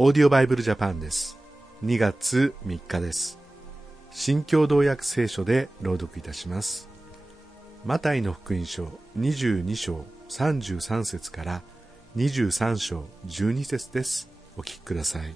オーディオバイブルジャパンです。2月3日です。新共同訳聖書で朗読いたします。マタイの福音書22章33節から23章12節です。お聞きください。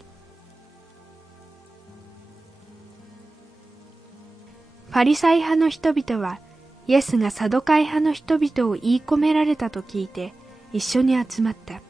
ファリサイ派の人々はイエスがサドカイ派の人々を言い込められたと聞いて一緒に集まった。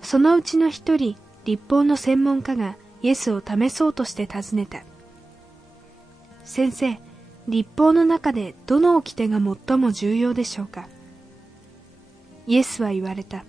そのうちの一人立法の専門家がイエスを試そうとして尋ねた先生立法の中でどの掟が最も重要でしょうか？イエスは言われた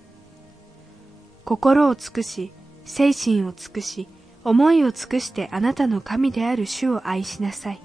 心を尽くし精神を尽くし思いを尽くしてあなたの神である主を愛しなさい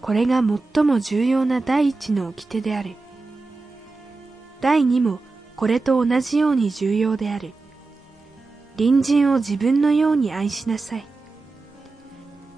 これが最も重要な第一の掟である。第二もこれと同じように重要である。隣人を自分のように愛しなさい。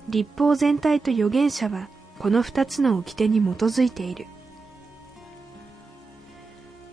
立法全体と預言者はこの二つの掟に基づいている。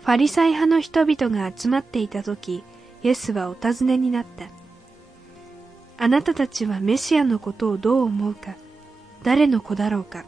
ファリサイ派の人々が集まっていた時、イエスはお尋ねになった。あなたたちはメシアのことをどう思うか、誰の子だろうか。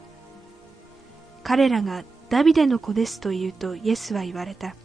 彼らがダビデの子ですと言うとイエスは言われた。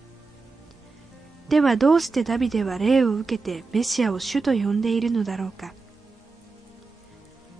ではどうしてダビデは霊を受けてメシアを主と呼んでいるのだろうか。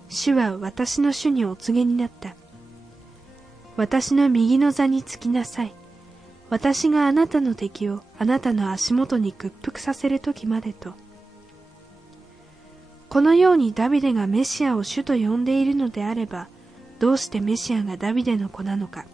主は私の主にお告げになった。私の右の座につきなさい。私があなたの敵をあなたの足元に屈服させる時までと。このようにダビデがメシアを主と呼んでいるのであれば、どうしてメシアがダビデの子なのか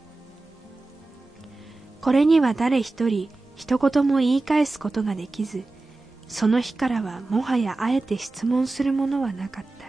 これには誰一人一言も言い返すことができずその日からはもはやあえて質問するものはなかった。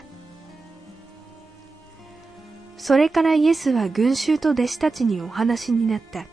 それからイエスは群衆と弟子たちにお話になった。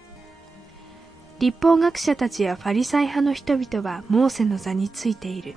立法学者たちやファリサイ派の人々はモーセの座についている。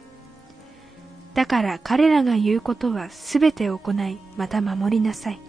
だから彼らが言うことはすべて行いまた守りなさい。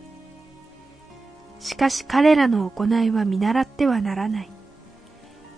しかし彼らの行いは見習ってはならない。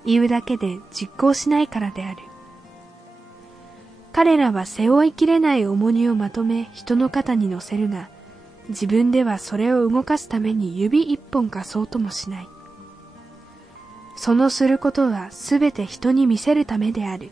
言うだけで実行しないからである。彼らは背負いきれない重荷をまとめ人の肩に乗せるが、自分ではそれを動かすために指一本貸そうともしない。そのすることはすべて人に見せるためである。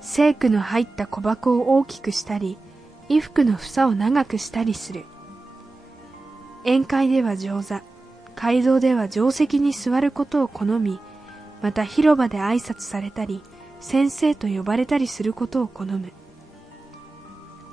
聖句の入った小箱を大きくしたり、衣服の房を長くしたりする。宴会では上座、街道では定石に座ることを好み、また広場で挨拶されたり、先生と呼ばれたりすることを好む。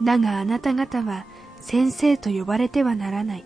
だがあなた方は先生と呼ばれてはならない。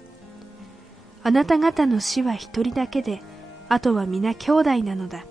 あなた方の死は一人だけで、あとは皆兄弟なのだ。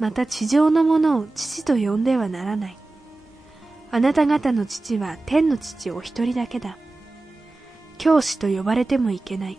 また地上のものを父と呼んではならない。あなた方の父は天の父お一人だけだ。教師と呼ばれてもいけない。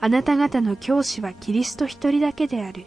あなた方の教師はキリスト一人だけである。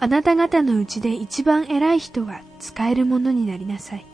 あなた方のうちで一番偉い人は使えるものになりなさい。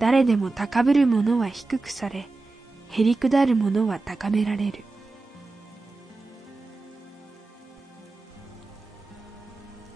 誰でも高ぶる者は低くされ、へりくだる者は高められる。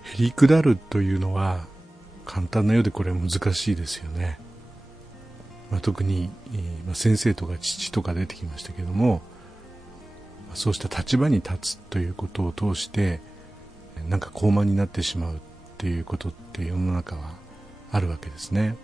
へりくだるというのは簡単なようでこれは難しいですよね。まあ、特に、まあ、先生とか父とか出てきましたけどもそうした立場に立つということを通してなんか高慢になってしまうっていうことって世の中はあるわけですね、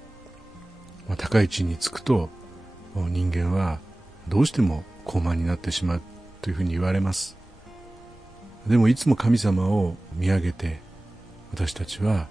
まあ、高い地につくと人間はどうしても高慢になってしまうというふうに言われます。でもいつも神様を見上げて私たちは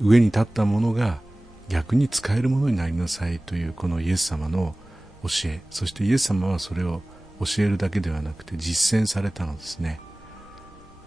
上に立ったものが逆に使えるものになりなさいというこのイエス様の教えそしてイエス様はそれを教えるだけではなくて実践されたのですね。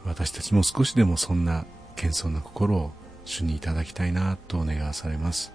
私たちも少しでもそんな謙遜な心を主にいただきたいなと願わされます。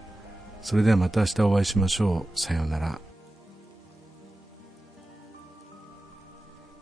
それではまた明日お会いしましょう。さようなら。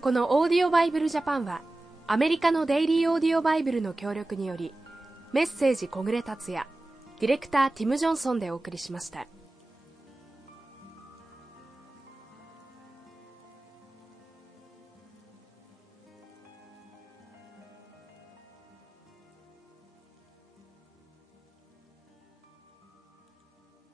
このオーディオバイブルジャパンはアメリカのデイリーオーディオバイブルの協力によりメッセージ小暮達也ディレクターティム・ジョンソンでお送りしました。